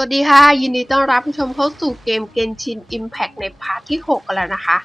วัสดีค่ะ ยินดีต้อนรับผู้ชมเข้าสู่เกม Genshin Impact ในพาร์ทที่ 6 กันแล้วนะคะ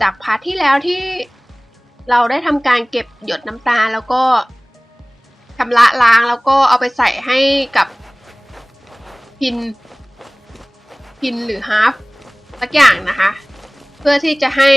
จากพาร์ทที่แล้วที่เราได้ทำการเก็บหยดน้ำตาแล้วก็ชำระล้างแล้วก็เอาไปใส่ให้กับพิน พินหรือฮาร์ฟสักอย่างนะคะ เพื่อที่จะให้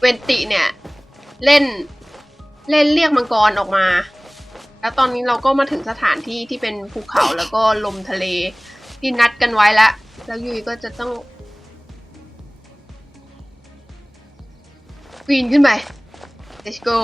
เวนติเนี่ย เล่นเล่นเรียกมังกรออกมา แล้วตอนนี้เราก็มาถึงสถานที่ที่เป็นภูเขาแล้วก็ลมทะเลที่นัดกันไว้แล้ว แล้วยุยก็จะต้องปีนขึ้นไป let's go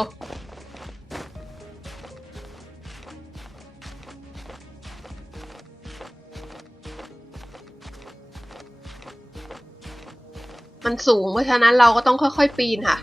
มันสูงเพราะฉะนั้นเราก็ต้องค่อยๆปีนค่ะ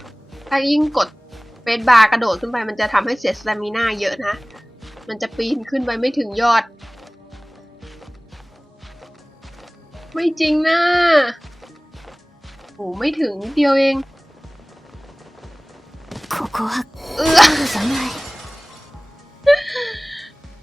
ถ้ายิ่งกดเฟสบาร์กระโดดขึ้นไปมันจะทำให้เสียส t ตมิน่าเยอะนะ มันจะปีนขึ้นไปไม่ถึงยอด ไม่จริงนะโอ้ไม่ถึงเดียวเองเออ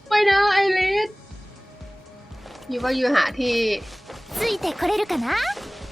ไม่นะไอริสยูว่ายูหาที่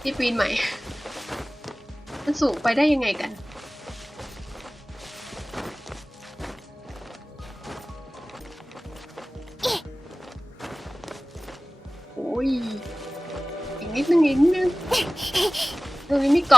ที่ปีนใหม่ มันสูงไปได้ยังไงกัน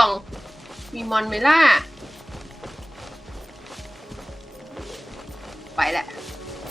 ล่อง มีมอนเมล่า ไปแหละ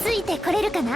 ついてこれるかな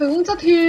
ถึงสักที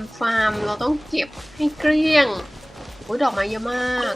มฟาร์ม เราต้องเก็บให้เกลี้ยงโอ้ยดอกไม้เยอะมาก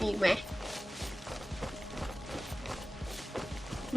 มีอีกไหม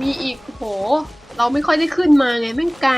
มีอีกโห เราไม่ค่อยได้ขึ้นมาไงแม่งไกล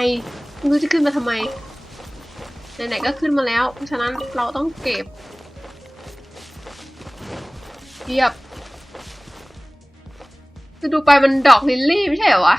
ไม่รู้จะขึ้นมาทำไมไหนๆก็ขึ้นมาแล้ว เพราะฉะนั้นเราต้องเก็บเทียบ คือดูไปมันดอกลิลลี่ไม่ใช่เหรอวะ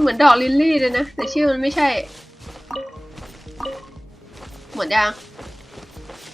เหมือนดอกลิลลี่เลยนะ แต่ชื่อมันไม่ใช่ หมดยัง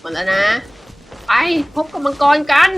หมดแล้วนะ ไปพบกับมังกรกัน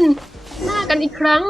หน้ากันอีกครั้ง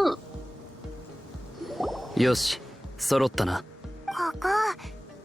よし揃ったなここ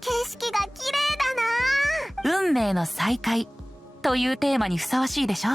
景色が綺麗だな運命の再会というテーマにふさわしいでしょ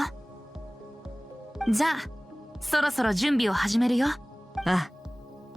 じゃあ そろそろ準備を始めるよ。ああ。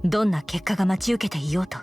どんな結果が待ち受けていようと。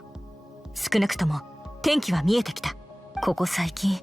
少なくとも天気は見えてきた。ここ最近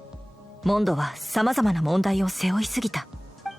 モンドは様々な問題を背負いすぎた。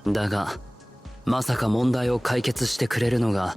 だがまさか問題を解決してくれるのが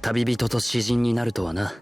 旅人と詩人になるとはな。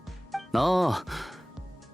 ああ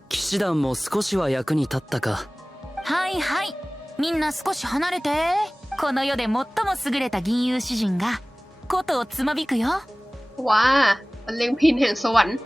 騎士団も少しは役に立ったか。はいはい。みんな少し離れて。この世で最も優れた銀融詩人が琴をつまびくよ ว้าบรรเลงพินแห่งสวรรค์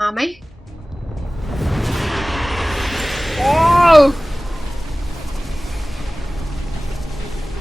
มาไหมโอ้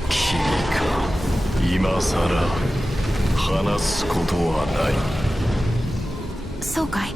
君か今さら 話すことはない。そうかい。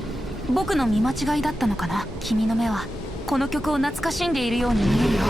僕の見間違いだったのかな？君の目は。この曲を懐かしんでいるように見えるよ。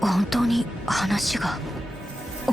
本当に話が。お。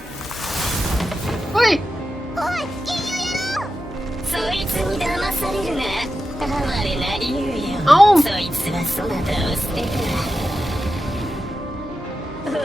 い！おい金融そいつに騙されるな。哀れな竜よ。そいつはそなたを捨てたほら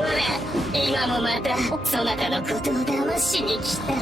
今もまたそなたのことを騙しに来た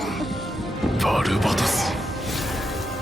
バルバトス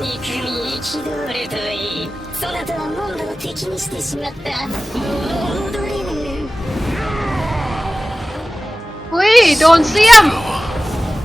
憎み憤るといいそなたはモンドを敵にしてしまったもう戻れぬ เฮ้ย โดนเสียม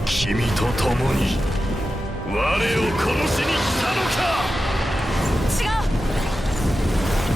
君と共に我を殺しに来たのか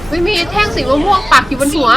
เฮ้ย มีแท่งสีม่วงๆปักอยู่บนหัว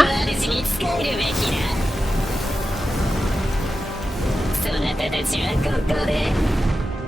な なたたちはここで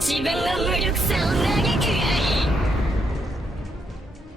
自分の無力さを嘆くがいい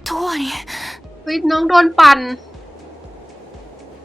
トワリン เฮ้ยน้องโดนปั่น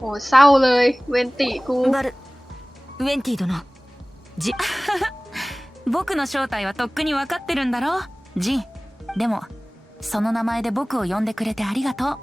โอ้เศร้าเลย เวนติกู バルウェンティ殿じ僕の正体はとっくに分かってるんだろジンでもその名前で僕を呼んでくれてありがとう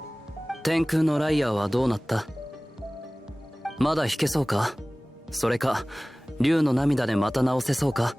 天空のライアーはどうなったまだ弾けそうかそれか 竜の涙でまた直せそうか？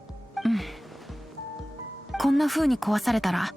こんな風に壊されたら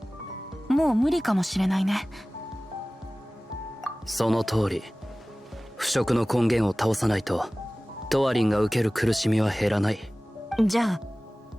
もう無理かもしれないね。その通り。腐食の根源を倒さないとトワリンが受ける苦しみは減らない。じゃあ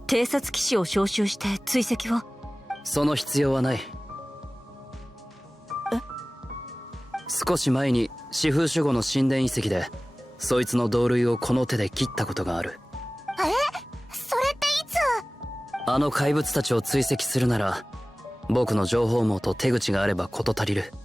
偵察騎士を招集して追跡を？その必要はない。少し前に四風守護の神殿遺跡でそいつの同類をこの手で切ったことがあるあの怪物たちを追跡するなら僕の情報網と手口があれば事足りる。ティル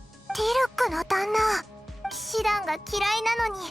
ックの旦那騎士団が嫌いなのに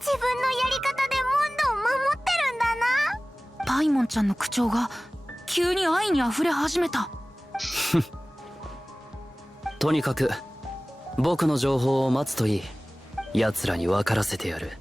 自分のやり方でモンドを守ってるんだな。パイモンちゃんの口調が急に愛に溢れ始めた。とにかく僕の情報を待つといい奴らに分からせてやる。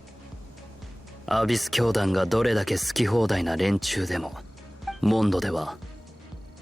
アビス教団がどれだけ好き放題な連中でもモンドでは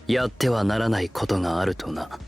やってはならないことがあるとな。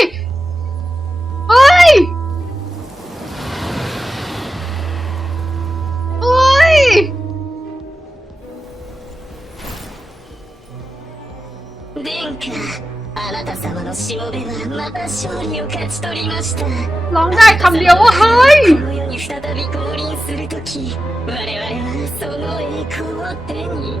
しもべはまた勝利を勝ち取りました ร้องได้คำเดียวว่า เฮ้ย この世に再び降臨するとき我々はその栄光を手に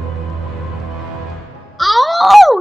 เอ้า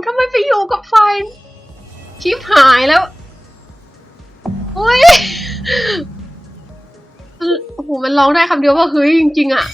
ทำไมไปอยู่กับไฟ ชิบหายแล้ว เฮ้ย โอ้โห มันร้องได้คำเดียวว่า เฮ้ย จริงๆ อ่ะ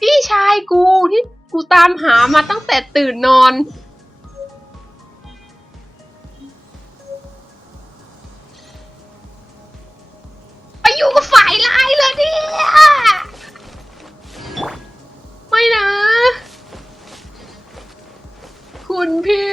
พี่ชายกูที่กูตามหามาตั้งแต่ตื่นนอน อยู่กับฝ่ายร้ายเลยเนี่ยไม่นะ คุณพี่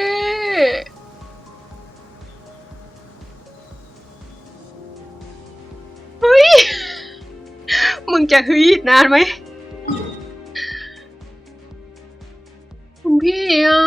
เฮ้ย มึงจะฮึยอีกนานไหม คุณพี่อะ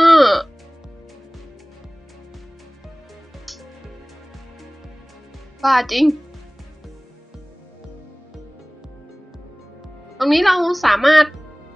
บ้าจริง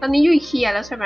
ตอนนี้ยุยเคลียร์แล้วใช่ไหม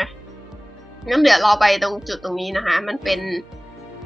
งั้นเดี๋ยวเราไปตรงจุดตรงนี้นะคะ มันเป็น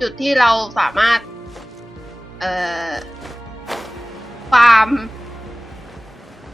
จุดที่เราสามารถ เอ่อ ฟาร์ม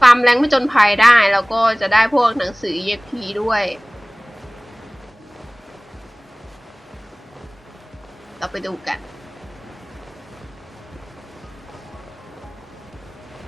ฟาร์มแรงผจญภัยได้ แล้วก็จะได้พวกหนังสือ EXP ด้วย เราไปดูกัน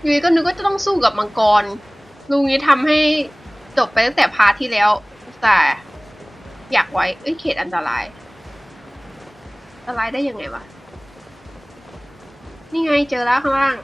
ยูดีก็นึกว่าจะต้องสู้กับมังกร ลุงนี้ทำให้ จบไปตั้งแต่พาร์ทที่แล้วแต่อยากไว้ เอ้ยเขตอันตราย อันตรายได้ยังไงวะ นี่ไงเจอแล้วข้างล่าง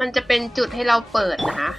มันจะเป็นจุดให้เราเปิดนะคะ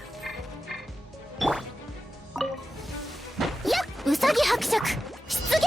ウサギ伯爵出撃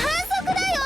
反則だよ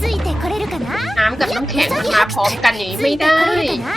ついてこれるかな น้ำกับน้ำแข็งมันมาพร้อมกันอย่างนี้ つ ไม่ いて ได้ これるかな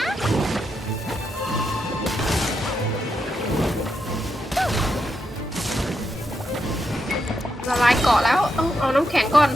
ละลายเกาะแล้วต้องเอาน้ำแข็งก่อน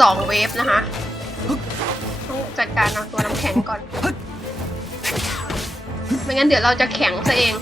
สองเวฟนะคะ ต้องจัดการเอาตัวน้ำแข็งก่อน ไม่งั้นเดี๋ยวเราจะแข็งซะเอง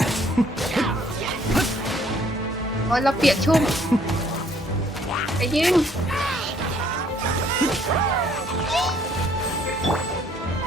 โอ้ยเราเปียกชุ่มไปยิง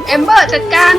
เอมเบอร์จัดการ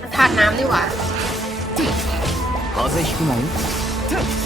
มันธาตุน้ำนี่หว่า 風邪ひくなよ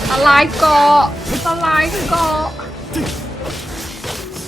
ละลายเกาะละลายเกาะ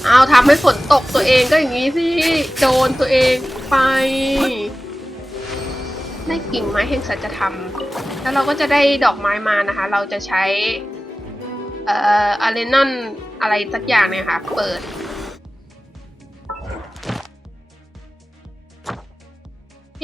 เอาทำให้ฝนตกตัวเองก็อย่างนี้สิโดนตัวเองไปได้กิ่งไม้แห่งสัจธรรม แล้วเราก็จะได้ดอกไม้มานะคะ เราจะใช้ เอ่ออารีนอนอะไรสักอย่างเนี่ยค่ะ เปิด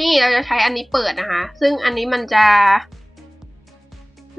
นี่เราจะใช้อันนี้เปิดนะคะ ซึ่งอันนี้มันจะ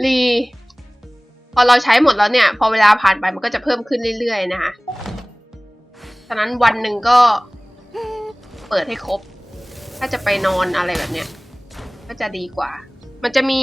รี พอเราใช้หมดแล้วเนี่ย พอเวลาผ่านไปมันก็จะเพิ่มขึ้นเรื่อยๆนะคะฉะนั้นวันหนึ่งก็เปิดให้ครบ ถ้าจะไปนอนอะไรแบบเนี้ย ก็จะดีกว่า มันจะมี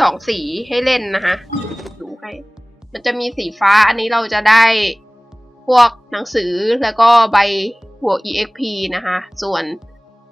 สองสีให้เล่นนะคะดูให้ มันจะมีสีฟ้า อันนี้เราจะได้พวกหนังสือแล้วก็ใบหัว EXP นะคะ ส่วน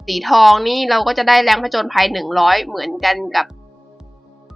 สีทองนี่เราก็จะได้แรงผจญภัยหนึ่งร้อยเหมือนกันกับ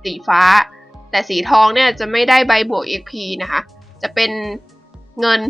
สีฟ้า แต่สีทองเนี่ยจะไม่ได้ใบบวก XP นะคะ จะเป็นเงิน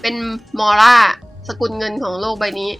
เป็นมอร่าสกุลเงินของโลกใบนี้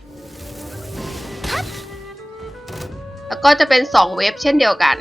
แล้วก็จะเป็นสองเว็บเช่นเดียวกัน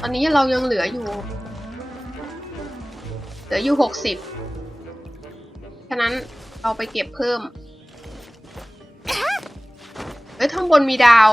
ตอนนี้เรายังเหลืออยู่ เหลืออยู่หกสิบฉะนั้นเราไปเก็บเพิ่ม เฮ้ยข้างบนมีดาว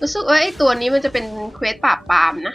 รู้สึกว่าไอ้ตัวนี้มันจะเป็นเควสปราบปรามนะ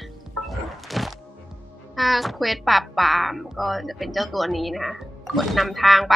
ถ้าเควสปราบปรามก็จะเป็นเจ้าตัวนี้นะคะ กดนำทางไป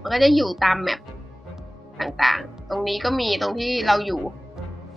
มันก็จะอยู่ตามแมปต่างๆ ตรงนี้ก็มีตรงที่เราอยู่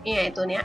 นี่ไงตัวเนี้ย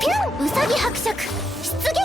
ピュンウサギ伯爵出撃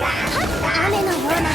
はっ雨のような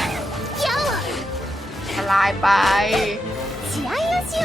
矢を ทลายไป 試合をしよ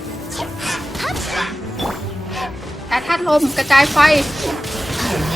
う ลมกระจายไฟน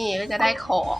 ี่ก็จะได้ของ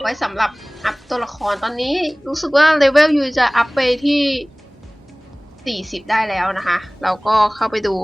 ไว้สำหรับอัพตัวละครตอนนี้รู้สึกว่าเลเวลยูจะอัพไปที่ 40 ได้แล้วนะคะ เราก็เข้าไปดู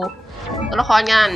ตัวละครงาน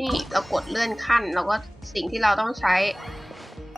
นี่เรากดเลื่อนขั้นเราก็สิ่งที่เราต้องใช้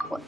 กด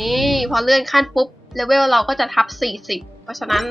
นี่พอเลื่อนขั้นปุ๊บเลเวลเราก็จะทับ 40 เพราะฉะนั้น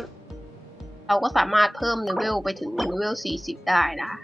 เราก็สามารถเพิ่มเลเวลไปถึงเลเวล 40 ได้นะคะ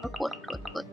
ก็กดกดกด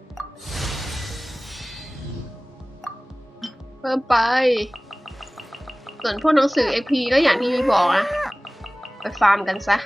เพิ่มไป ส่วนพวกหนังสือ AP ก็อย่างที่พี่บอกนะ ไปฟาร์มกันซะ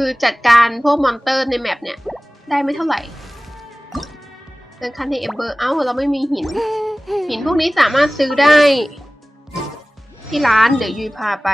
คือจัดการพวกมอนเตอร์ในแมปเนี่ย ได้ไม่เท่าไหร่เดินคันในเอมเบอร์ เอ้า เราไม่มีหิน หินพวกนี้สามารถซื้อได้ ที่ร้านเดี๋ยวยุยพาไป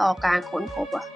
ต่อการค้นพบอะ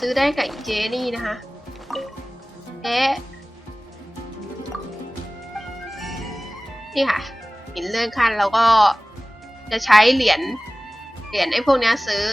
ซื้อได้กับเจนี่นะคะเอ๊ะนี่ค่ะหินเลื่อนขั้นแล้วก็จะใช้เหรียญเหรียญไอ้พวกเนี้ยซื้อ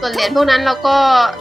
ส่วนเหรียญพวกนั้นเราก็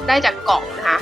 ได้จากกล่องนะคะ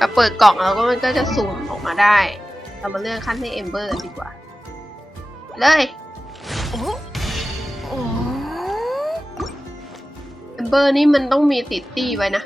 ก็เปิดกล่องแล้วก็มันก็จะสุ่มออกมาได้ เรามาเลื่อนขั้นให้เอมเบอร์ดีกว่า เลย เบอร์นี่มันต้องมีติดตี้ไว้นะ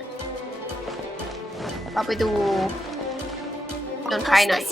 เราไปดูจนใครหน่อย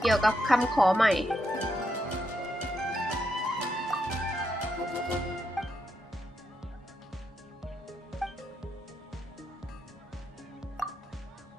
เกี่ยวกับคำขอใหม่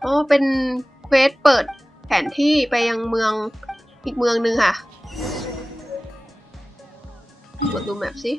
อ๋อ เป็นเฟสเปิดแผนที่ไปยังเมืองอีกเมืองหนึ่งค่ะ กดดูแมปสิ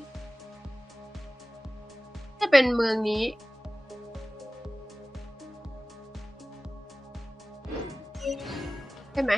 จะเป็นเมืองนี้ ใช่ไหม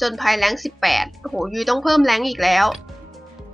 จนภัยแรงสิบแปดโอ้โหยุยต้องเพิ่มแรงอีกแล้ว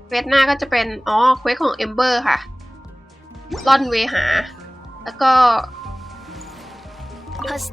เฟสหน้าก็จะเป็น อ๋อ เควสของเอมเบอร์ค่ะล่อนเวหา แล้วก็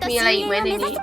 มีอะไรอีกไหมในนี้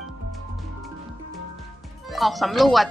ออกสำรวจ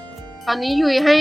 ตอนนี้ยุยให้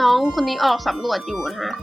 น้องคนนี้ออกสำรวจอยู่นะคะ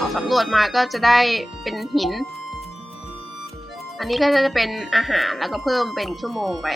ออกสำรวจมาก็จะได้เป็นหิน อันนี้ก็จะเป็นอาหารแล้วก็เพิ่มเป็นชั่วโมงไป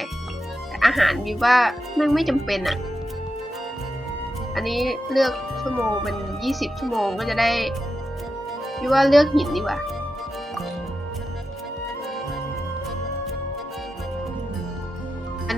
แต่อาหารยุว่าแม่งไม่จำเป็นอะ่ะ อันนี้เลือกชั่วโมงเป็นยี่สิบชั่วโมงก็จะได้ยุยว่าเลือกหินดีกว่า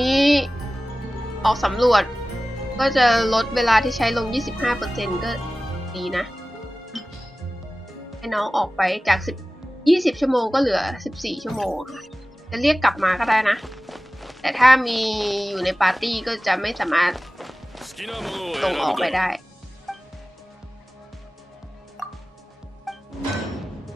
นี้ออกสำรวจก็จะลดเวลาที่ใช้ลง 25%ก็ดีนะ ให้น้องออกไปจาก 10 20 ชั่วโมงก็เหลือ 14 ชั่วโมงจะเรียกกลับมาก็ได้นะ แต่ถ้ามีอยู่ในปาร์ตี้ก็จะไม่สามารถตรงออกไปได้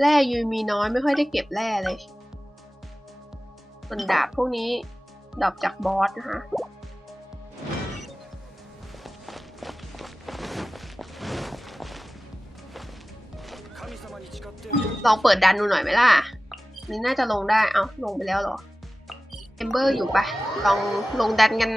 แร่ยูมีน้อยไม่ค่อยได้เก็บแร่เลย ส่วนดาบพวกนี้ดรอปจากบอสนะคะลองเปิดดันดูหน่อยไหมล่ะ นี่น่าจะลงได้ เอาลงไปแล้วหรอ เอมเบอร์อยู่ปะลองลงดันกัน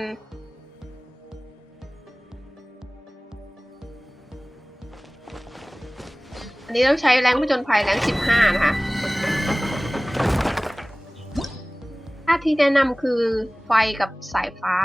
อันนี้ต้องใช้แรงผจญภัยแรงสิบห้านะคะ ที่แนะนำคือไฟกับสายฟ้า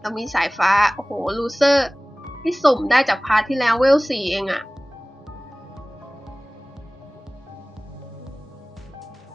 เรามีสายฟ้า โอ้โห ลูเซอร์ ที่สุ่มได้จากพาร์ทที่แล้วเวลสี่เองอะ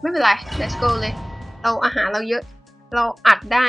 ไม่เป็นไร let's go เลย เราอาหารเราเยอะ เราอัดได้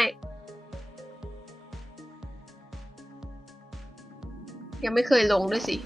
ยังไม่เคยลงด้วยสิ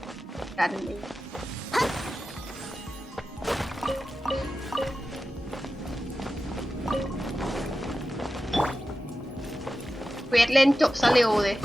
ดันนี้ เวทเล่นจบซะเร็วเลย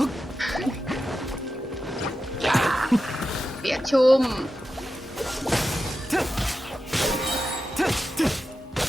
เปียกชุ่ม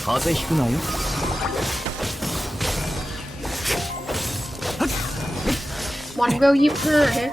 風邪ひくなよ มอนเวลยี่ห้าฮะ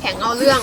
แข่งเอาเรื่อง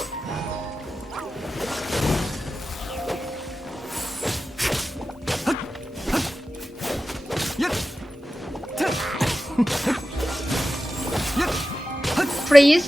ฟรีส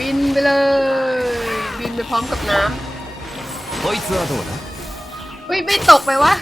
บินไปเลย บินไปพร้อมกับน้ำเฮ้ยไม่ตกไปวะ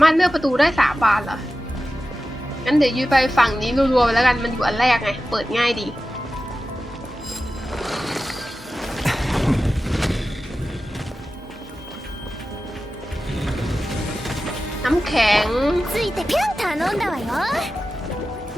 าเราสามารถเลือกประตูได้สามบานเหรอ งั้นเดี๋ยวยุ้ยไปฝั่งนี้รัวๆไปแล้วกัน มันอยู่อันแรกไง เปิดง่ายดี น้ำแข็ง ついてピュン頼んだわよ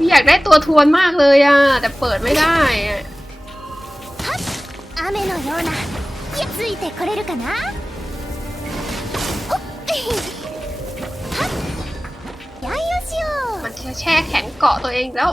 อยากได้ตัวทวนมากเลยอะแต่เปิดไม่ได้อะ 雨のようないやついてこれるかな มาแช่แข็งเกาะตัวเองแล้ว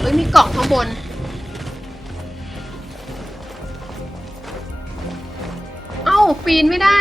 เฮ้ยมีกล่องข้างบน เอ้าปีนไม่ได้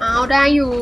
เอาได้อยู่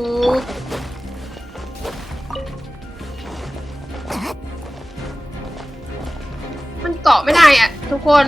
มันเกาะไม่ได้อะทุกคน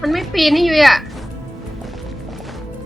มันไม่ปีนให้ยุ้ยอะ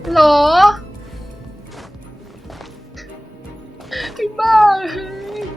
ฮัลโหลบ้า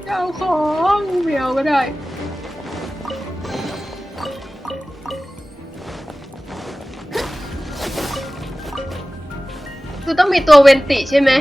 จะเอาของไม่เอาก็ได้คือต้องมีตัวเวนติใช่ไหม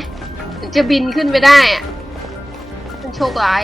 ถึงจะบินขึ้นไปได้อะมันโชคร้าย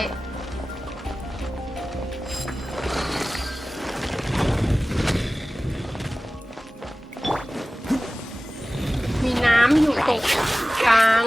าง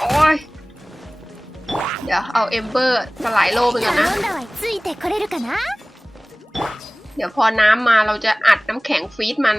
โอ้ยเดี๋ยวเอาเอมเบอร์สลายโลไปก่อนนะ เดี๋ยวพอน้ำมาเราจะอัดน้ำแข็งฟรีดมัน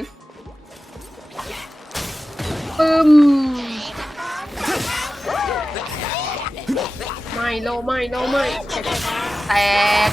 ปึ้มไม่โลไม่โลไม่แตก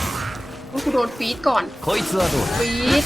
ต้องโดนฟีดก่อนฟีด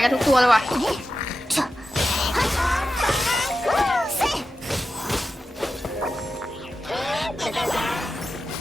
กือบตายกันทุกตัวเลยว่ะ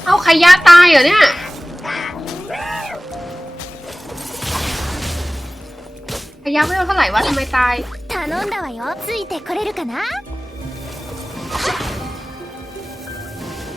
เอาขยะตายเหรอเนี่ย ขยะไม่เอาเท่าไหร่วะทำไมตาย 頼んだわよついてこれるかな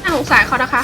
น่าสงสารเขานะคะ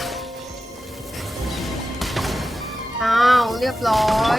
อ้าว เรียบร้อย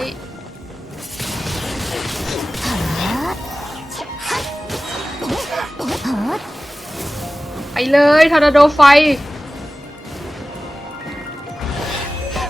ไปเลยทอร์นาโดไฟ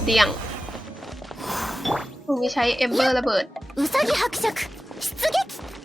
เดี่ยงมึงใช้เอมเบอร์ระเบิด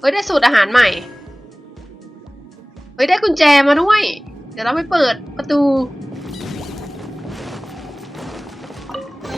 เฮ้ย ได้สูตรอาหารใหม่ เฮ้ย ได้กุญแจมาด้วย เดี๋ยวเราไปเปิดประตู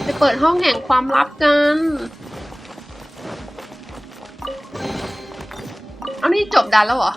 ไปเปิดห้องแห่งความลับกันเอานี่จบดันแล้วเหรอ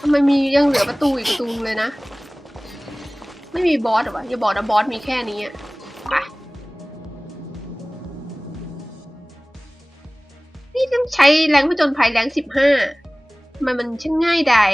ทำไมมียังเหลือประตูอีกประตูเลยนะ ไม่มีบอสหรอวะอย่าบอกนะบอสมีแค่นี้อะไปนี่ต้องใช้แรงผจญภัยแรงสิบห้าทำไมมันช่างง่ายดาย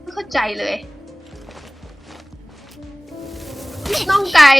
ไม่เข้าใจเลย น้องไก่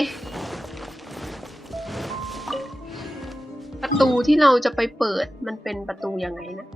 ประตูที่เราจะไปเปิดมันเป็นประตูยังไงนะ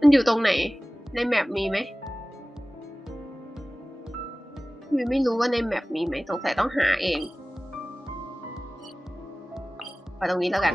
มันอยู่ตรงไหน ในแมปมีไหมมิไม่รู้ว่าในแมปมีไหมสงสัยต้องหาเองไปตรงนี้แล้วกัน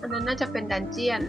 อันนั้นน่าจะเป็นดันเจียน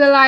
คืออะไร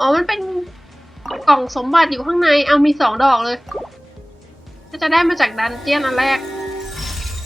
อ๋อ มันเป็นกล่องสมบัติอยู่ข้างใน เอามีสองดอกเลย ก็จะได้มาจากดันเจียนอันแรก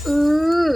อือ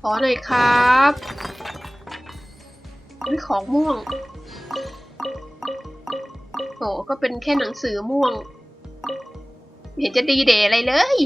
ขอหน่อยครับนี่ของม่วงโหก็เป็นแค่หนังสือม่วง ห็นจะดีเดย์อะไรเลย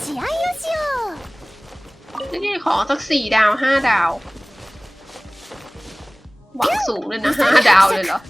เสียยูเซีนี่ของสักสี่ดาวห้าดาว หวังสูงเลยนะห้าดาวเลยเหรอ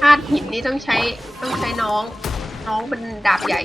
ธาตุหินนี่ต้องใช้ต้องใช้น้อง น้องเป็นดาบใหญ่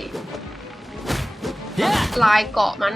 ลายเกาะมัน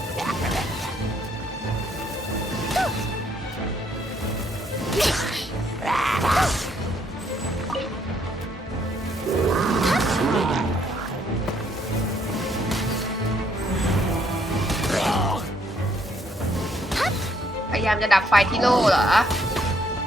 ดับไฟที่โล่เหรอ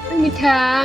ไม่มีทาง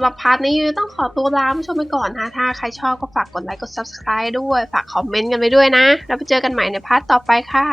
ำหรับพาร์ทนี้ต้องขอตัวลาผู้ชมไปก่อนนะถ้าใครชอบก็ฝากกดไลค์กด subscribe ด้วย ฝากคอมเมนต์กันไปด้วยนะ แล้วไปเจอกันใหม่ในพาร์ทต่อไปค่ะ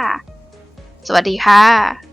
สวัสดีค่ะ